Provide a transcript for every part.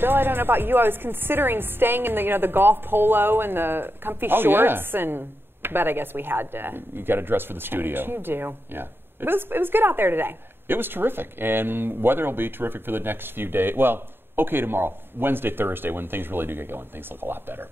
Bill, I don't know about you. I was considering staying in the you know the golf polo and the comfy Oh, shorts, yeah. and but I guess we had to. You got to dress for the studio. You do. Yeah. It was it was good out there today. It was terrific, and weather will be terrific for the next few days. Well, okay, tomorrow, Wednesday, Thursday, when things really do get going, things look a lot better.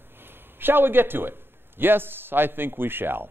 Shall we get to it? Yes, I think we shall.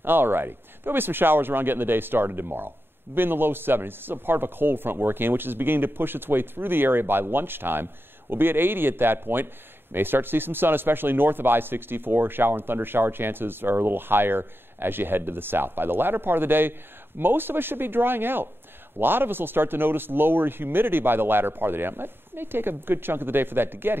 All righty. There'll be some showers around getting the day started tomorrow. We'll be in the low 70s. This is a part of a cold front working, which is beginning to push its way through the area by lunchtime. We'll be at 80 at that point. May start to see some sun, especially north of I 64. Shower and thunder shower chances are a little higher as you head to the south. By the latter part of the day, most of us should be drying out. A lot of us will start to notice lower humidity by the latter part of the day. It may take a good chunk of the day for that to get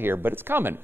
here, but it's coming.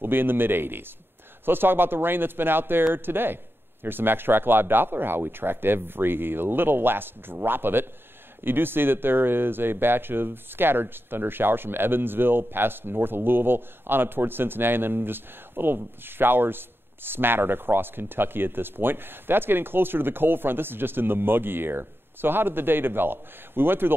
We'll be in the mid 80s. So let's talk about the rain that's been out there today. Here's some X-Track Live Doppler, how we tracked every little last drop of it. You do see that there is a batch of scattered thunder showers from Evansville past north of Louisville on up towards Cincinnati, and then just little showers smattered across Kentucky at this point. That's getting closer to the cold front. This is just in the muggy air. So how did the day develop? We went through the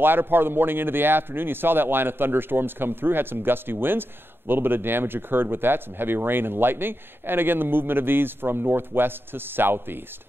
latter part of the morning into the afternoon. You saw that line of thunderstorms come through, had some gusty winds. A little bit of damage occurred with that, some heavy rain and lightning. And again, the movement of these from northwest to southeast.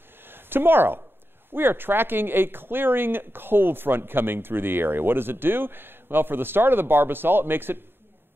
Tomorrow, we are tracking a clearing cold front coming through the area. What does it do? Well, for the start of the Barbasol, it makes it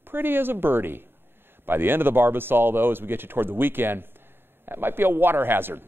pretty as a birdie. By the end of the Barbasol, though, as we get you toward the weekend, that might be a water hazard.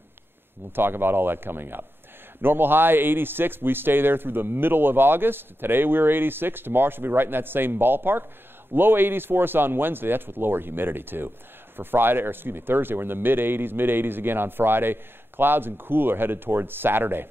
We'll talk about all that coming up. Normal high 86. We stay there through the middle of August. Today we are 86. Tomorrow should be right in that same ballpark. Low 80s for us on Wednesday. That's with lower humidity too. For Friday, or excuse me, Thursday, we're in the mid 80s, mid 80s again on Friday. Clouds and cooler headed towards Saturday.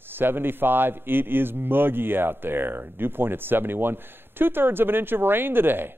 75. It is muggy out there. Dew point at 71. Two thirds of an inch of rain today.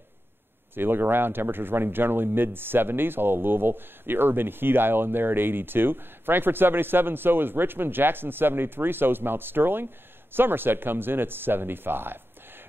So you look around, temperatures running generally mid 70s, although Louisville, the urban heat island there at 82. Frankfort 77, so is Richmond. Jackson 73, so is Mount Sterling. Somerset comes in at 75.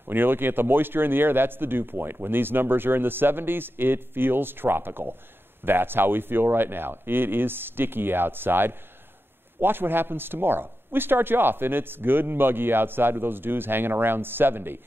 When you're looking at the moisture in the air, that's the dew point. When these numbers are in the 70s, it feels tropical. That's how we feel right now. It is sticky outside. Watch what happens tomorrow. We start you off, and it's good and muggy outside with those dews hanging around 70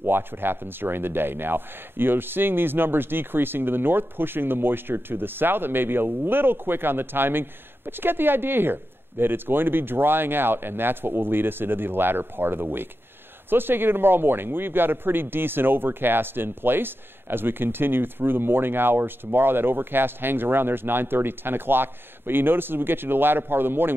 watch what happens during the day. Now, you're seeing these numbers decreasing to the north, pushing the moisture to the south. It may be a little quick on the timing, but you get the idea here that it's going to be drying out, and that's what will lead us into the latter part of the week. So let's take it to tomorrow morning. We've got a pretty decent overcast in place as we continue through the morning hours tomorrow. That overcast hangs around. There's 9:30, 10 o'clock. But you notice as we get you to the latter part of the morning,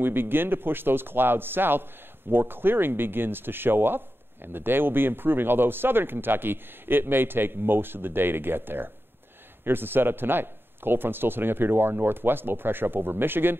we begin to push those clouds south. More clearing begins to show up and the day will be improving. Although southern Kentucky, it may take most of the day to get there. Here's the setup tonight. Cold front still sitting up here to our northwest, low pressure up over Michigan.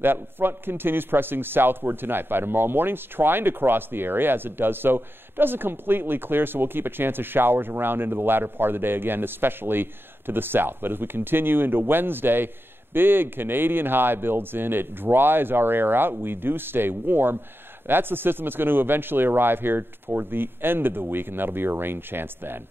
That front continues pressing southward tonight. By tomorrow morning, it's trying to cross the area. As it does so, doesn't completely clear, so we'll keep a chance of showers around into the latter part of the day again, especially to the south. But as we continue into Wednesday, big Canadian high builds in. It dries our air out. We do stay warm. That's the system that's going to eventually arrive here toward the end of the week, and that'll be a rain chance then.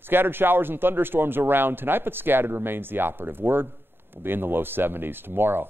Scattered showers and thunderstorms around tonight, but scattered remains the operative word. We'll be in the low 70s tomorrow.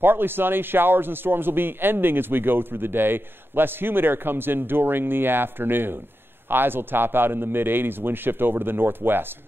Partly sunny, showers and storms will be ending as we go through the day. Less humid air comes in during the afternoon. Highs will top out in the mid 80s, wind shift over to the northwest.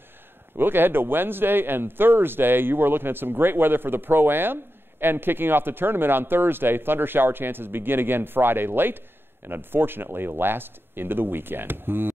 We look ahead to Wednesday and Thursday. You are looking at some great weather for the Pro Am and kicking off the tournament on Thursday. Thunder shower chances begin again Friday late and unfortunately last into the weekend.